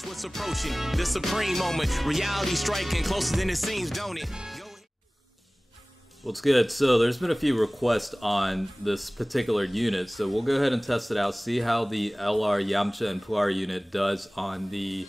Watch what's approaching. The supreme moment. Reality striking closer than it seems, don't it? What's good? So there's been a few requests on this particular unit, so we'll go ahead and test it out, see how the LR Yamcha and Puar unit does on the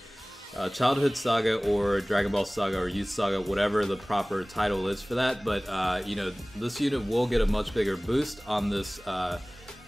uh, Childhood Saga or Dragon Ball Saga or Youth Saga, whatever the proper title is for that. But uh, you know, this unit will get a much bigger boost on this uh,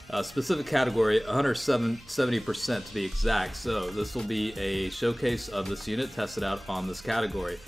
uh specific category, 170% to be exact. So this will be a showcase of this unit tested out on this category.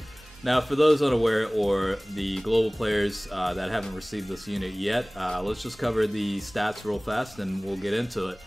Now, for those unaware or the global players uh, that haven't received this unit yet, uh, let's just cover the stats real fast and we'll get into it.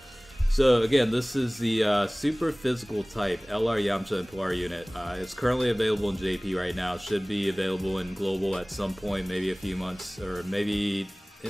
So again, this is the uh, super physical type LR Yamcha and Puar unit. Uh, it's currently available in JP right now. Should be available in global at some point, maybe a few months or maybe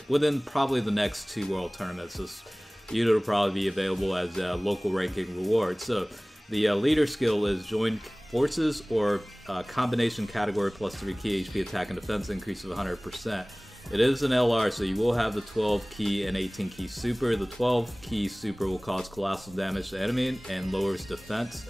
within probably the next two world tournaments. This unit will probably be available as a local ranking reward. So the uh, leader skill is join forces or uh, combination category plus 3 ki HP attack and defense increase of 100%. It is an LR, so you will have the 12 ki and 18 ki super. The 12 ki super will cause colossal damage to enemy and lowers defense.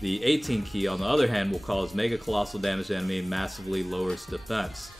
The 18 ki, on the other hand, will cause mega colossal damage to enemy and massively lowers defense.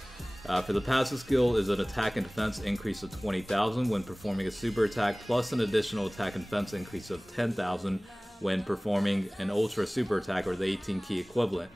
Uh, for the passive skill is an attack and defense increase of 20,000 when performing a super attack, plus an additional attack and defense increase of 10,000 when performing an ultra super attack or the 18 ki equivalent.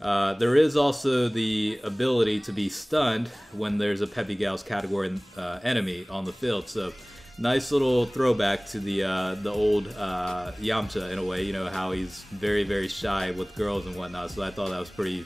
Uh, there is also the ability to be stunned when there's a Peppy Gals category uh, enemy on the field. So, nice little throwback to the uh, the old uh, Yamcha in a way. You know how he's very very shy with girls and whatnot. So I thought that was pretty,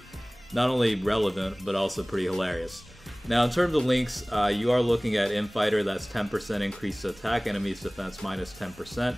not only relevant but also pretty hilarious. Now, in terms of links, uh, you are looking at Infighter. That's 10% increase to attack, enemies defense minus 10%.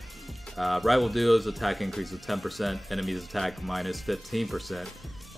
Uh, rival duos attack increase of 10%, enemies attack minus 15%.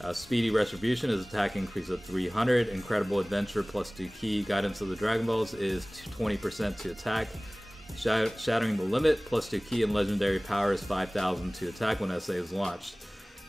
Uh, Speedy Retribution is attack increase of 300. Incredible Adventure plus 2 ki. Guidance of the Dragon Balls is 20% to attack. Shattering the Limit plus 2 ki and Legendary Power is 5000 to attack when SA is launched.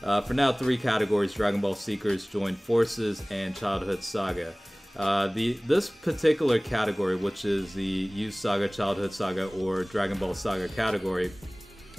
Uh, for now, three categories Dragon Ball Seekers, Join Forces, and Childhood Saga. Uh, the This particular category, which is the Youth Saga, Childhood Saga, or Dragon Ball Saga category,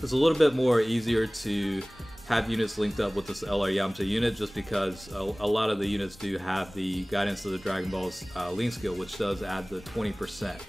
is a little bit more easier to have units linked up with this LR Yamcha unit just because a, a, lot of the units do have the Guidance of the Dragon Balls uh, Link skill, which does add the 20%.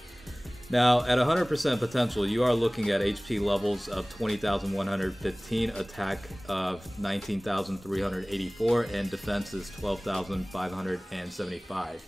Now, at 100% potential, you are looking at HP levels of 20,115, attack of 19,384, and defense is 12,575.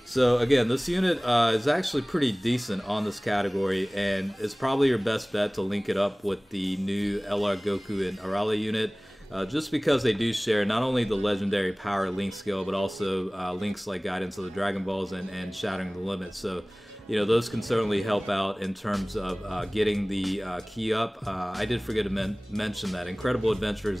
So again, this unit uh, is actually pretty decent on this category, and it's probably your best bet to link it up with the new LR Goku and Arale unit, uh, just because they do share not only the legendary power link skill, but also uh, links like Guidance of the Dragon Balls and, and Shattering the Limit. So, you know, those can certainly help out in terms of uh, getting the uh, ki up. Uh, I did forget to men mention that Incredible Adventure is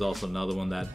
also another one that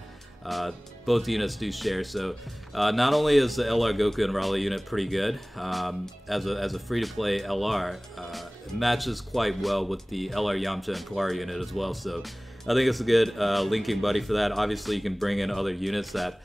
uh, both units do share. So uh, not only is the LR Goku and Arale unit pretty good, um, as a, as a free-to-play LR, uh, it matches quite well with the LR Yamcha and Puar unit as well. So I think it's a good linking buddy for that. Obviously, you can bring in other units that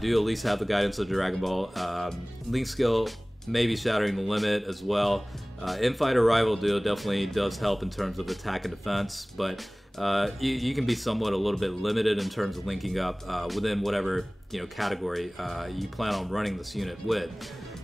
do at least have the guidance of Dragon Ball. Um, link skill maybe shattering the limit as well. Uh, Infighter Rival Duo definitely does help in terms of attack and defense, but uh, you, you, can be somewhat a little bit limited in terms of linking up uh, within whatever you know category uh, you plan on running this unit with.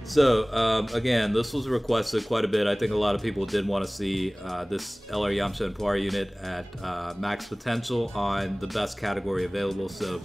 So um, again, this was requested quite a bit. I think a lot of people did want to see uh, this LR Yamcha and Puar unit at uh, max potential on the best category available. So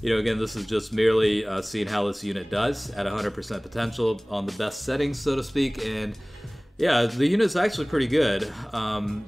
you know, again, this is just merely uh, seeing how this unit does at 100% potential on the best settings, so to speak. And yeah, the unit's actually pretty good. Um,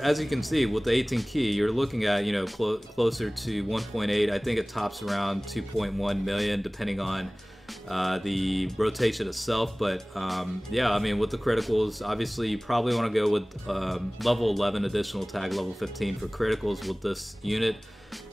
as you can see, with the 18 ki, you're looking at, you know, clo closer to 1.8. I think it tops around 2.1 million, depending on uh, the rotation itself. But um, yeah, I mean, with the criticals, obviously you probably want to go with um, level 11 additional tag, level 15 for criticals with this unit.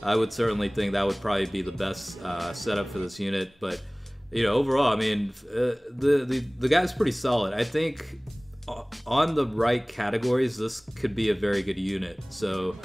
I would certainly think that would probably be the best uh, setup for this unit. But you know, overall, I mean, uh, the, the the guy's pretty solid. I think on the right categories, this could be a very good unit. So.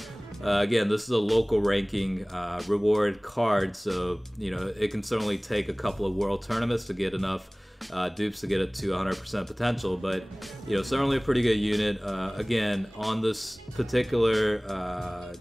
Uh, again, this is a local ranking uh, reward card, so you know it can certainly take a couple of world tournaments to get enough uh, dupes to get it to 100% potential. But you know, certainly a pretty good unit. Uh, again, on this particular uh,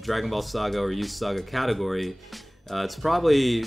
Dragon Ball Saga or Youth Saga category, uh, it's probably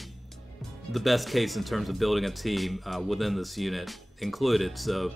the best case in terms of building a team uh, within this unit included. So,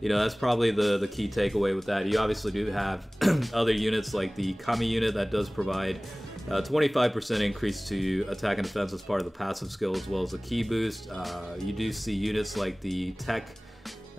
you know, that's probably the, the key takeaway with that. You obviously do have other units like the Kami unit that does provide a uh, 25% increase to attack and defense as part of the passive skill as well as a ki boost. Uh, you do see units like the Tech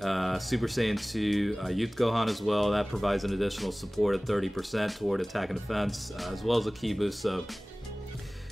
uh, Super Saiyan 2 uh, Youth Gohan as well. That provides an additional support of 30% toward attack and defense uh, as well as a ki boost. So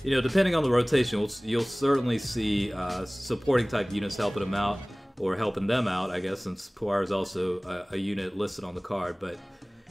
you know, depending on the rotation, you'll, you'll certainly see uh, supporting type units helping them out, or helping them out, I guess, since Puar is also a, a, unit listed on the card. But,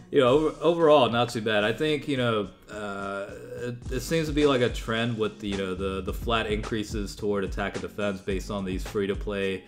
you know, over, overall, not too bad. I think, you know, uh, it, it, seems to be like a trend with, the, you know, the, the flat increases toward attack and defense based on these free-to-play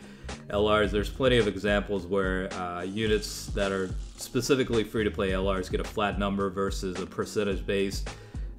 LRs. There's plenty of examples where uh, units that are specifically free-to-play LRs get a flat number versus a percentage-based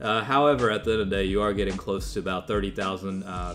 uh, however, at the end of the day, you are getting close to about 30,000 uh,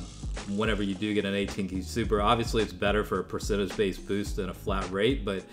whenever you do get an 18 ki super. Obviously, it's better for a percentage based boost than a flat rate, but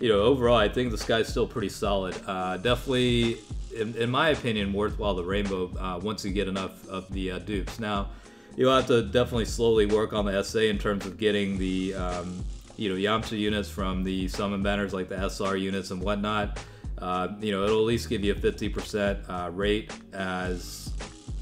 you know, overall, I think this guy's still pretty solid. Uh, definitely, in, in, my opinion, worthwhile the rainbow uh, once you get enough of the uh, dupes. Now, you'll have to definitely slowly work on the SA in terms of getting the um, you know Yamcha units from the summon banners like the SR units and whatnot. Uh, you know, it'll at least give you a 50% uh, rate as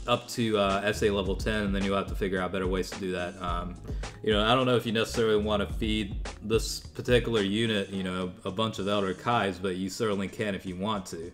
up to uh, SA level 10, and then you'll have to figure out better ways to do that. Um, you know, I don't know if you necessarily want to feed this particular unit, you know, a bunch of Elder Kais, but you certainly can if you want to.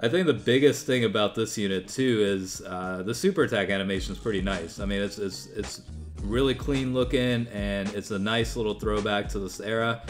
I think the biggest thing about this unit too is uh, the super attack animation is pretty nice. I mean, it's, it's it's really clean looking, and it's a nice little throwback to this era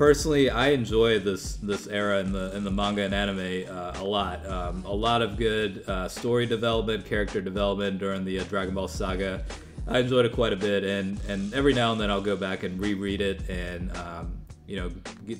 personally, I enjoy this this era in the in the manga and anime uh, a lot. Um, a lot of good uh, story development, character development during the uh, Dragon Ball saga. I enjoyed it quite a bit, and and every now and then I'll go back and reread it and um, you know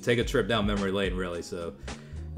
take a trip down memory lane. Really, so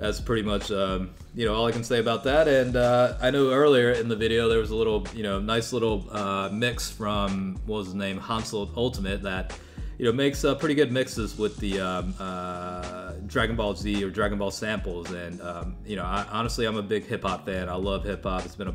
that's pretty much um, you know all I can say about that. And uh, I know earlier in the video there was a little you know nice little uh, mix from what was his name Hansult Ultimate that you know, makes uh, pretty good mixes with the um, uh, Dragon Ball Z or Dragon Ball samples. And, um, you know, I, honestly, I'm a big hip hop fan. I love hip hop. It's been a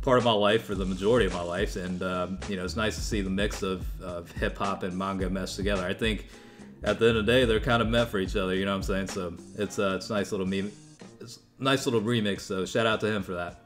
part of my life for the majority of my life. And, um, you know, it's nice to see the mix of, of hip hop and manga mesh together. I think at the end of the day, they're kind of meant for each other. You know what I'm saying? So it's, uh, it's nice little meme. It's nice little remix. So shout out to him for that.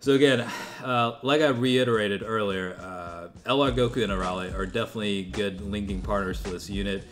So again, uh, like I reiterated earlier, uh, LR Goku and Arale are definitely good linking partners for this unit.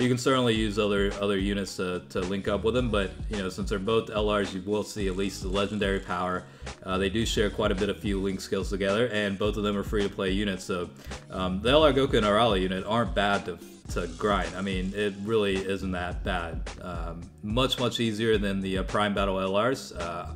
You can certainly use other other units to, to link up with them, but you know since they're both LRs, you will see at least the legendary power. Uh, they do share quite a bit of few link skills together, and both of them are free to play units. So um, the LR Goku and Arale unit aren't bad to to grind. I mean, it really isn't that bad. Um, much much easier than the uh, Prime Battle LRs. Uh,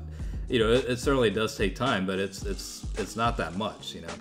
you know, it, it, certainly does take time, but it's it's it's not that much, you know.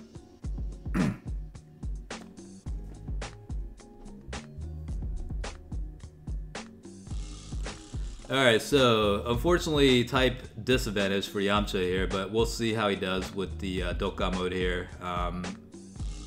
Alright, so unfortunately type disadvantage for Yamcha here, but we'll see how he does with the uh, mode here. Um,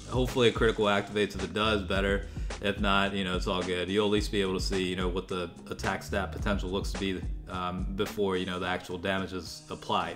hopefully a critical activates if it does better. If not, you know, it's all good. You'll at least be able to see, you know, what the attack stat potential looks to be um, before, you know, the actual damage is applied.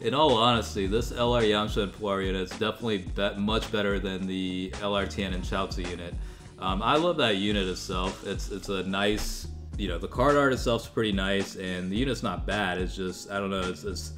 In all honesty, this LR Yamcha and Puar unit is definitely be- much better than the LR Tien and Chaozu unit. Um, I love that unit itself. It's it's a nice, you know, the card art itself is pretty nice, and the unit's not bad. It's just I don't know. It's, it's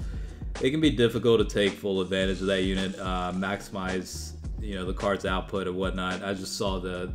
it can be difficult to take full advantage of that unit, uh, maximize you know the card's output and whatnot. I just saw the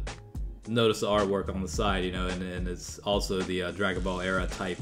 notice the artwork on the side, you know, and, and it's also the uh, Dragon Ball era type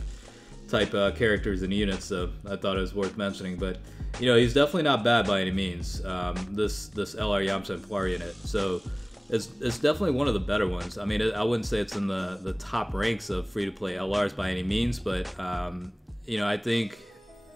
type uh, characters and units, so I thought it was worth mentioning. But you know, he's definitely not bad by any means. Um, this this LR Yamcha Puar unit, so it's it's definitely one of the better ones. I mean, it, I wouldn't say it's in the the top ranks of free to play LRs by any means, but um, you know, I think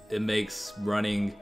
it makes running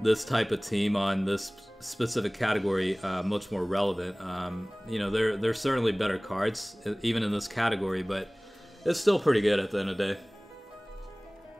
this type of team on this specific category uh, much more relevant. Um, you know, there there's certainly better cards even in this category, but it's still pretty good at the end of the day.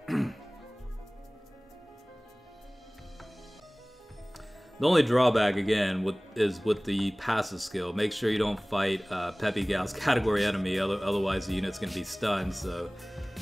The only drawback again with, is with the passive skill. Make sure you don't fight uh, Peppy Gal's category enemy, otherwise the unit's gonna be stunned. So,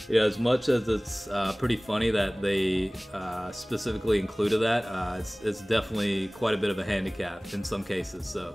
yeah, as much as it's uh, pretty funny that they uh, specifically included that, uh, it's, it's, definitely quite a bit of a handicap in some cases. So,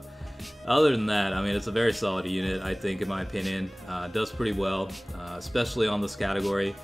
other than that, I mean, it's a very solid unit. I think, in my opinion, uh, does pretty well, uh, especially on this category.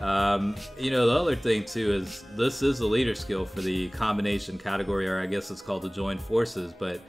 Um, you know, the other thing too is this is a leader skill for the combination category, or I guess it's called the joined forces. But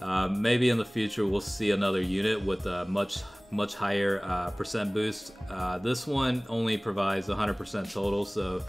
um, maybe in the future we'll see another unit with a much much higher uh, percent boost. Uh, this one only provides 100% total, so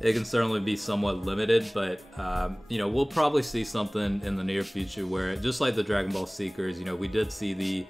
it can certainly be somewhat limited. But um, you know, we'll probably see something in the near future where, just like the Dragon Ball Seekers, you know, we did see the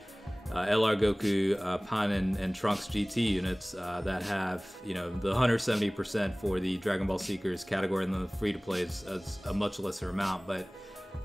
uh, LR Goku, uh, Pan, and, and, Trunks GT units uh, that have, you know, the 170% for the Dragon Ball Seekers category, and the free to play is, a much lesser amount. But,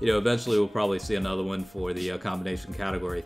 you know, eventually we'll probably see another one for the uh, combination category.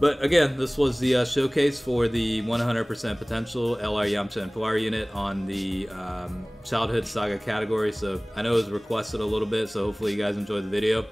But again, this was the uh, showcase for the 100% potential LR Yamcha and Puar unit on the um, Childhood Saga category. So I know it was requested a little bit, so hopefully you guys enjoyed the video.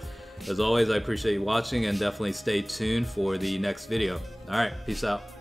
As always, I appreciate you watching and definitely stay tuned for the next video. All right, peace out.